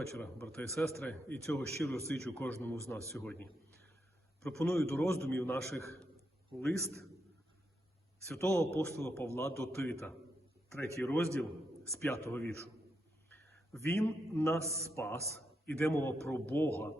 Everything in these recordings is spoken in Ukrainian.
вечора, брати і сестри, і цього щиро зичу кожному з нас сьогодні. Пропоную до роздумів наших лист святого апостола Павла до Тита, третій розділ з п'ятого віршу. Він нас спас, іде мова про Бога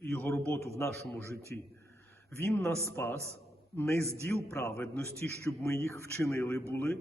і Його роботу в нашому житті. Він нас спас не з діл праведності, щоб ми їх вчинили були,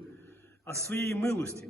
а з своєї милості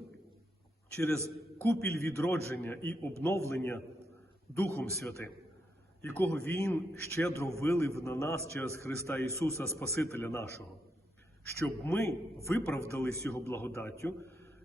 через купіль відродження і обновлення Духом Святим, якого Він щедро вилив на нас через Христа Ісуса, Спасителя нашого, щоб ми виправдались Його благодаттю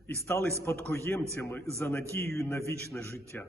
і стали спадкоємцями за надією на вічне життя.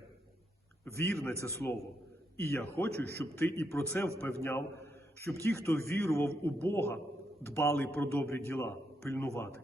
Вірне це слово, і я хочу, щоб ти і про це впевняв, щоб ті, хто вірував у Бога, дбали про добрі діла, пильнувати.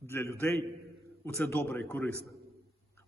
Для людей у це добре і корисне.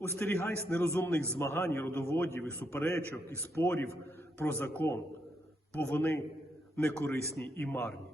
Остерігайся нерозумних змагань, і родоводів, і суперечок, і спорів про закон, бо вони некорисні і марні.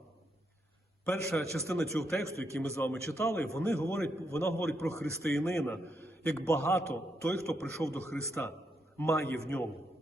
Перша частина цього тексту, який ми з вами читали, вони говорять, вона говорить про християнина, як багато той, хто прийшов до Христа, має в ньому.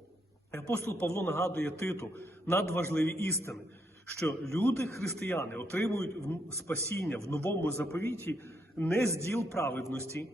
Апостол Павло нагадує Титу надважливі істини, що люди, християни, отримують спасіння в новому заповіті не з діл праведності,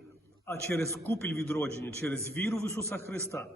а через купіль відродження, через віру в Ісуса Христа.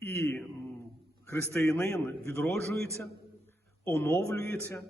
І християнин відроджується, оновлюється.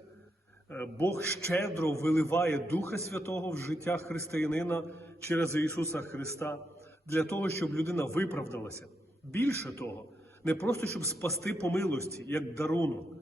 Е, Бог щедро виливає Духа Святого в життя християнина через Ісуса Христа для того, щоб людина виправдалася. Більше того, не просто щоб спасти по милості, як дарунок,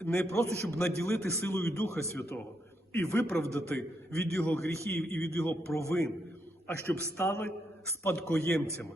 не просто щоб наділити силою Духа Святого і виправдати від його гріхів і від його провин, а щоб стали спадкоємцями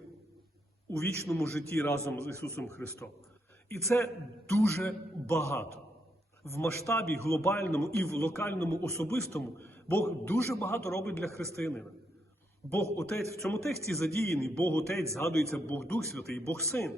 у вічному житті разом з Ісусом Христом. І це дуже багато. В масштабі глобальному і в локальному особистому Бог дуже багато робить для християнина. Бог Отець в цьому тексті задіяний, Бог Отець згадується Бог Дух Святий, Бог Син.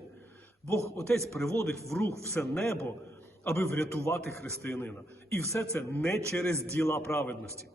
Бог Отець приводить в рух все небо, аби врятувати християнина. І все це не через діла праведності,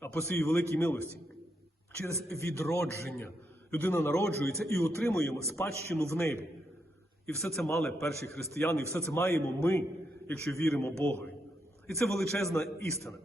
а по своїй великій милості, через відродження. Людина народжується і отримує спадщину в небі. І все це мали перші християни, і все це маємо ми, якщо віримо Богові. І це величезна істина.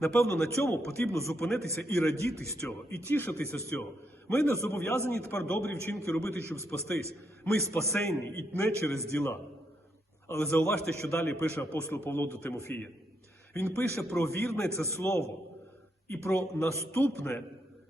Напевно, на цьому потрібно зупинитися і радіти з цього, і тішитися з цього. Ми не зобов'язані тепер добрі вчинки робити, щоб спастись. Ми спасені і не через діла. Але зауважте, що далі пише апостол Павло до Тимофія. Він пише про вірне це слово і про наступне,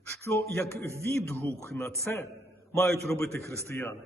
що як відгук на це мають робити християни.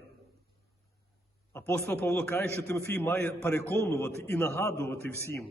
Апостол Павло каже, що Тимофій має переконувати і нагадувати всім,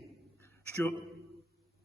що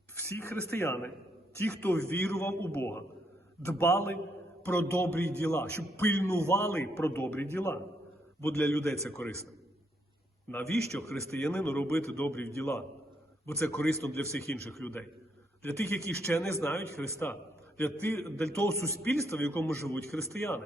всі християни, ті, хто вірував у Бога, дбали про добрі діла, щоб пильнували про добрі діла, бо для людей це корисно. Навіщо християнину робити добрі діла? Бо це корисно для всіх інших людей, для тих, які ще не знають Христа, для, того суспільства, в якому живуть християни.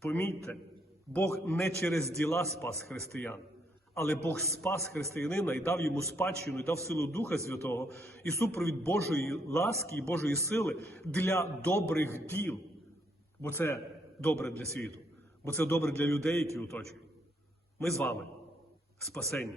Помітьте, Бог не через діла спас християн, але Бог спас християнина і дав йому спадщину, і дав силу Духа Святого і супровід Божої ласки і Божої сили для добрих діл. Бо це добре для світу, бо це добре для людей, які оточують. Ми з вами спасені.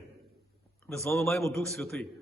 Ми з вами маємо Дух Святий.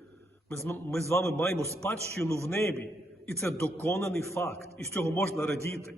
Ми з, ми з вами маємо спадщину в небі. І це доконаний факт. І з цього можна радіти.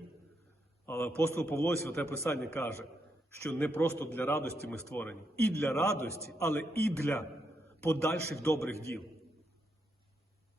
Але апостол Павло Святе Писання каже, що не просто для радості ми створені, і для радості, але і для подальших добрих діл.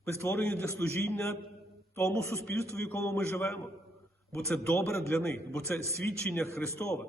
Ми створені для служіння тому суспільству, в якому ми живемо. Бо це добре для них, бо це свідчення Христове.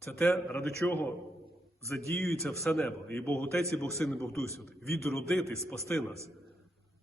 Це те, ради чого задіюється все небо. І Бог Отець, і Бог Син, і Бог Дух Святий. Відродити, спасти нас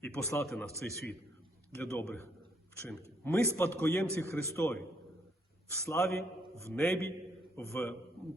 і послати нас в цей світ для добрих вчинків. Ми спадкоємці Христові в славі, в небі, в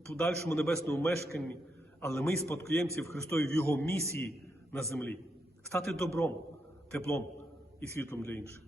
подальшому небесному мешканні, але ми спадкоємці в Христові в Його місії на землі. Стати добром, теплом і світлом для інших.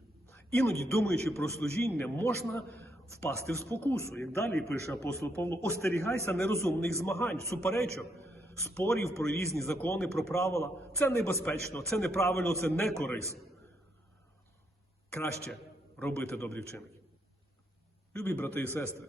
Іноді, думаючи про служіння, можна впасти в спокусу. Як далі пише апостол Павло, остерігайся нерозумних змагань, суперечок, спорів про різні закони, про правила. Це небезпечно, це неправильно, це не корисно. Краще робити добрі вчинки. Любі брати і сестри,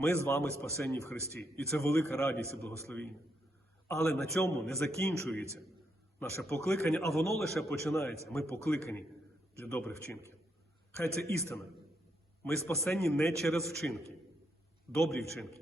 Ми з вами спасені в Христі, і це велика радість і благословіння. Але на цьому не закінчується наше покликання, а воно лише починається. Ми покликані для добрих вчинків. Хай це істина. Ми спасені не через вчинки, добрі вчинки,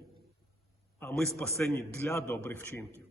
а ми спасені для добрих вчинків,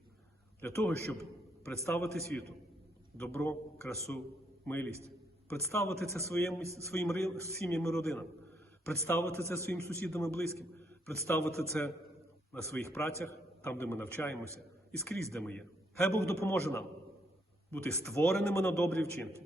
для того, щоб представити світу. Добро, красу, милість, представити це своїм, своїм сім'ям і родинам, представити це своїм сусідам і близьким, представити це на своїх працях, там, де ми навчаємося, і скрізь, де ми є. Хай Бог допоможе нам бути створеними на добрі вчинки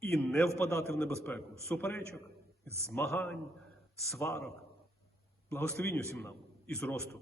і не впадати в небезпеку. Суперечок, змагань, сварок. Благословінь усім нам і зросту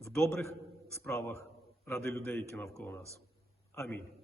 в добрих справах ради людей, які навколо нас. Амінь.